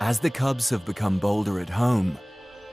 As the cubs have become bolder at home,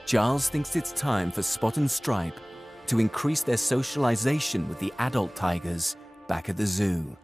Giles thinks it's time for Spot and Stripe to increase their socialization with the adult tigers back at the zoo.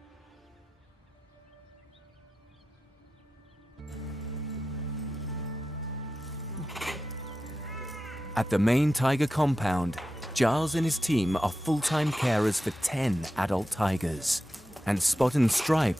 At the main tiger compound, Giles and his team are full-time carers for 10 adult tigers, and Spot and Stripe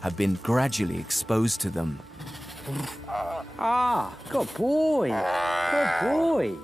have been gradually exposed to them. Ah, good boy. Good boy.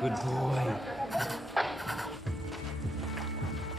Good boy.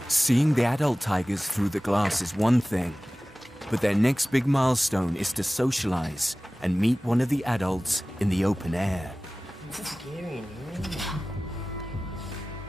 Seeing the adult tigers through the glass is one thing, but their next big milestone is to socialize and meet one of the adults in the open air.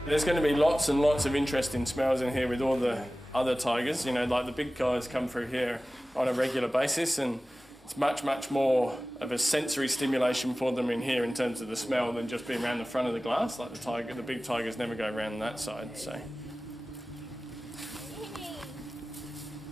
There's going to be lots and lots of interesting smells in here with all the other tigers. You know, like the big guys come through here on a regular basis, and it's much, much more of a sensory stimulation for them in here in terms of the smell than just being around the front of the glass. Like the tiger, the big tigers never go around that side. So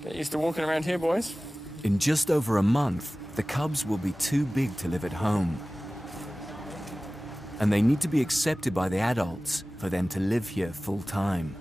get used to walking around here, boys. In just over a month, the cubs will be too big to live at home. And they need to be accepted by the adults for them to live here full time.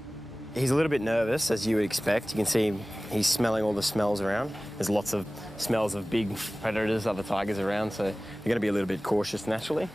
He's a little bit nervous, as you would expect. You can see him, he's smelling all the smells around. There's lots of smells of big predators, other tigers around, so you're going to be a little bit cautious naturally.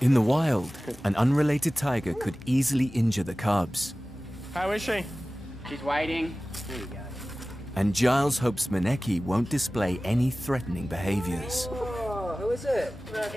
In the wild, an unrelated tiger could easily injure the cubs. How is she? She's waiting. There you go. And Giles hopes Maneki won't display any threatening behaviors. Oh, who is it? Oh,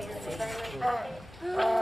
darling.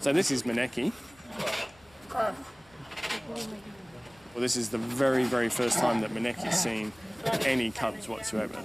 So this is Maneki. Well, this is the very, very first time that Maneki's seen any cubs whatsoever.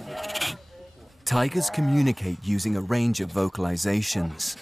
Tigers communicate using a range of vocalizations.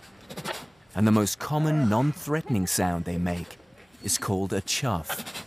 And the most common non-threatening sound they make is called a chuff.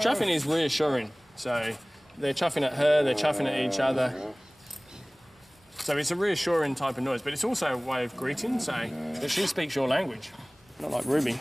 Chuffing is reassuring. So they're chuffing at her, they're chuffing at each other. So it's a reassuring type of noise, but it's also a way of greeting, saying that she speaks your language, not like Ruby.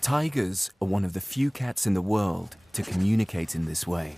Tigers are one of the few cats in the world to communicate in this way.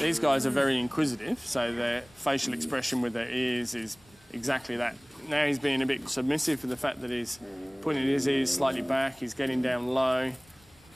These guys are very inquisitive, so their facial expression with their ears is exactly that. Now he's being a bit submissive for the fact that he's putting his ears slightly back, he's getting down low.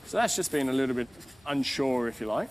So that's just being a little bit unsure, if you like.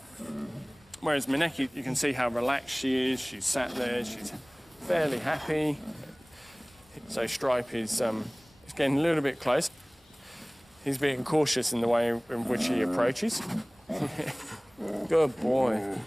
Whereas Maneki, you can see how relaxed she is. She's sat there, she's fairly happy. So Stripe is, um, is getting a little bit close. He's being cautious in the way in which he approaches. Good boy.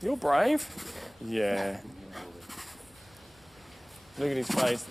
You're brave. Yeah. Look at his face.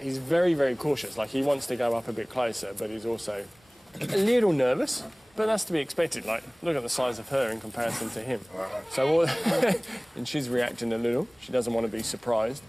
He's very, very cautious. Like he wants to go up a bit closer, but he's also a little nervous. But that's to be expected. Like, look at the size of her in comparison to him. So, all and she's reacting a little. She doesn't want to be surprised.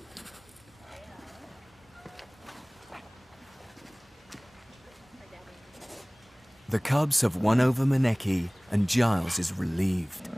The cubs have won over Maneki, and Giles is relieved.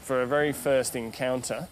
For a very first encounter,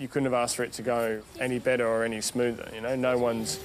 you couldn't have asked for it to go any better or any smoother. You know, no one's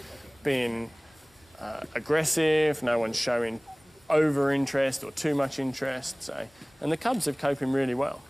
uh, aggressive, no one's showing over interest or too much interest. So, and the cubs have coping really well.